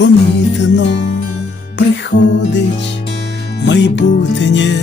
непомітно приходить майбутнє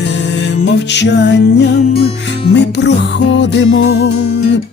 мовчанням, ми проходимо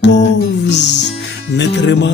повз, не тримаючи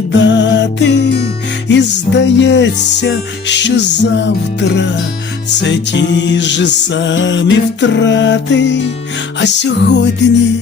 дати, і здається, що завтра це ті ж самі втрати, а сьогодні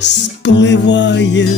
спливає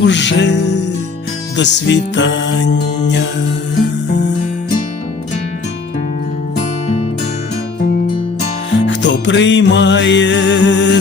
уже до світання. Хто приймає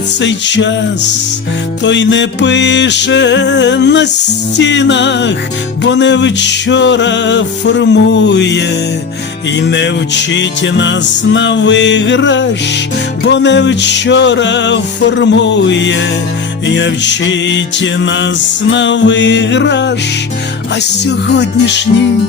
цей час, той не пише на стінах, бо не вчора формує і не вчить нас на виграш, бо не вчора формує і не вчить нас на виграш, а сьогоднішній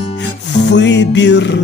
вибір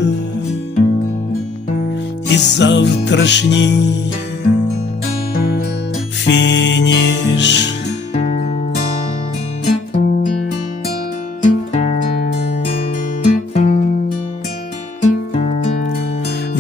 і завтрашній фініш.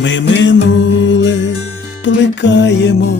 Ми минуле плекаємо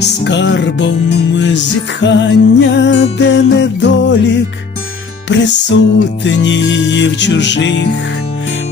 скарбом зітхання, де недолік присутній в чужих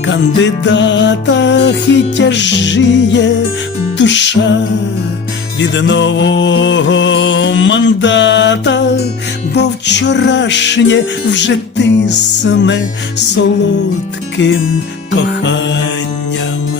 кандидатах і тяжіє душа від нового мандата, бо вчорашнє вже тисне солодким коханням.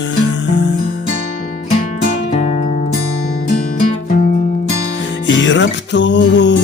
І раптово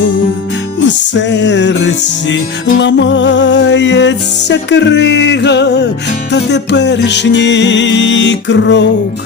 у серці ламається крига, та теперішній крок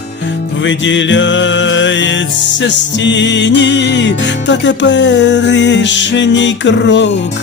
виділяється з тіні, та теперішній крок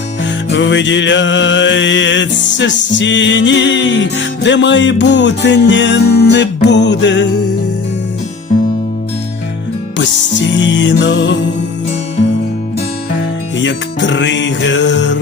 виділяється з тіні, де майбутнє не буде. Постійно, як тригер.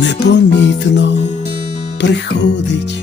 Непомітно приходить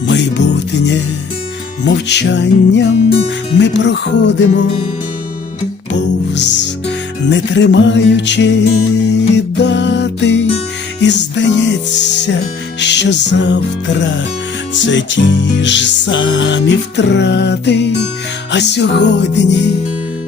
майбутнє мовчанням ми проходимо повз, не тримаючи дати, і здається, що завтра це ті ж самі втрати, а сьогодні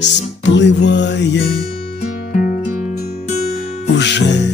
спливає уже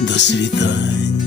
до світання.